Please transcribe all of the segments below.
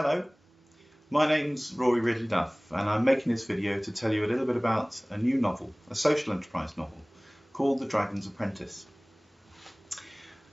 Hello, my name's Rory Ridley Duff and I'm making this video to tell you a little bit about a new novel, a social enterprise novel called The Dragon's Apprentice.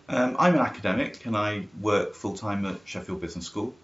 Um, I'm an academic and I work full-time at Sheffield Business School,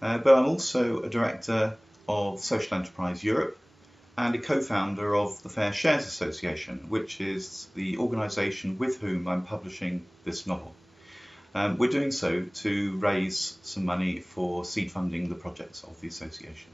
uh, but I'm also a director of Social Enterprise Europe and a co-founder of the FairShares Association, which is the organisation with whom I'm publishing this novel. Um, we're doing so to raise some money for seed funding the projects of the association.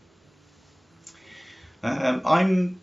Um, I'm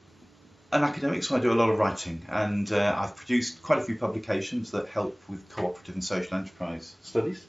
an academic, so I do a lot of writing, and uh, I've produced quite a few publications that help with cooperative and social enterprise studies.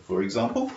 For example,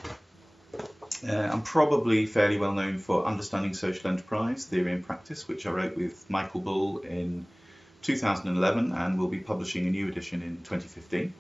uh, I'm probably fairly well known for Understanding Social Enterprise, Theory and Practice, which I wrote with Michael Bull in 2011 and will be publishing a new edition in 2015.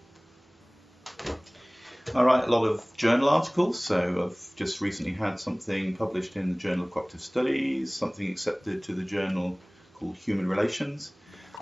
I write a lot of journal articles, so I've just recently had something published in the Journal of Cooperative Studies, something accepted to the journal called Human Relations,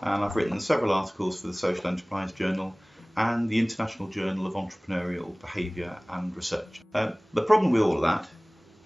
and I've written several articles for the Social Enterprise Journal and the International Journal of Entrepreneurial Behaviour and Research. Uh, the problem with all of that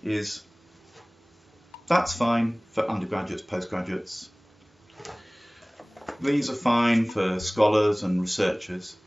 is that's fine for undergraduates, postgraduates. These are fine for scholars and researchers,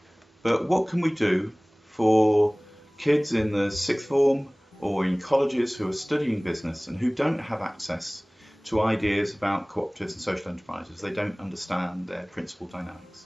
but what can we do for kids in the sixth form or in colleges who are studying business and who don't have access to ideas about cooperatives and social enterprises. They don't understand their principal dynamics.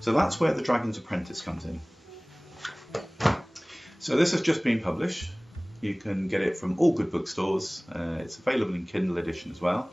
So that's where the Dragon's Apprentice comes in. So this has just been published. You can get it from all good bookstores. Uh, it's available in Kindle edition as well.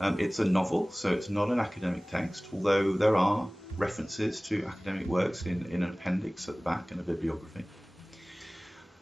Um, it's a novel, so it's not an academic text, although there are references to academic works in, in an appendix at the back and a bibliography.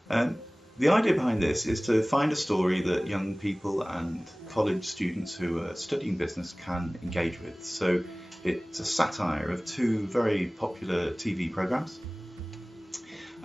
Um, the idea behind this is to find a story that young people and college students who are studying business can engage with. So it's a satire of two very popular TV programs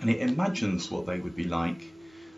and it imagines what they would be like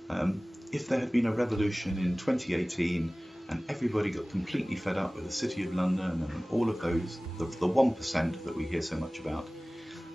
um, if there had been a revolution in 2018 and everybody got completely fed up with the City of London and all of those, the, the 1% that we hear so much about,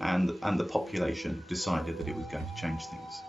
and, and the population decided that it was going to change things.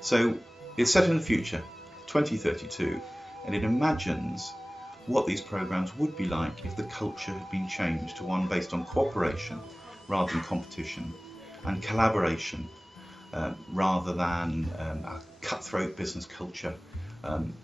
So it's set in the future, 2032, and it imagines what these programs would be like if the culture had been changed to one based on cooperation rather than competition and collaboration um, rather than um, a cutthroat business culture um,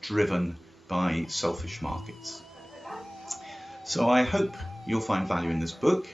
driven by selfish markets. So I hope you'll find value in this book.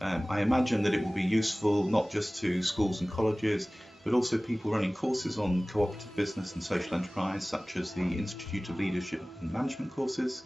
Um, I imagine that it will be useful not just to schools and colleges, but also people running courses on cooperative business and social enterprise, such as the Institute of Leadership and Management courses.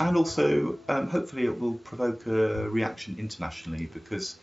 And also, um, hopefully, it will provoke a reaction internationally because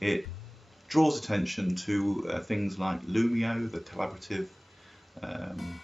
it draws attention to uh, things like Loomio, the collaborative um,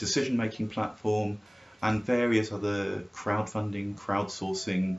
decision making platform, and various other crowdfunding, crowdsourcing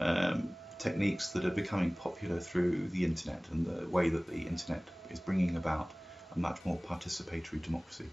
um, techniques that are becoming popular through the internet and the way that the internet is bringing about a much more participatory democracy.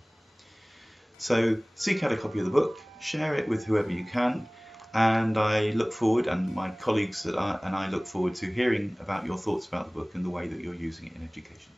So seek out a copy of the book, share it with whoever you can, and I look forward, and my colleagues and I look forward to hearing about your thoughts about the book and the way that you're using it in education.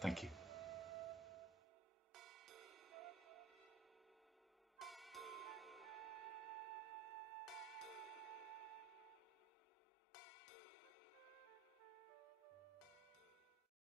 Thank you.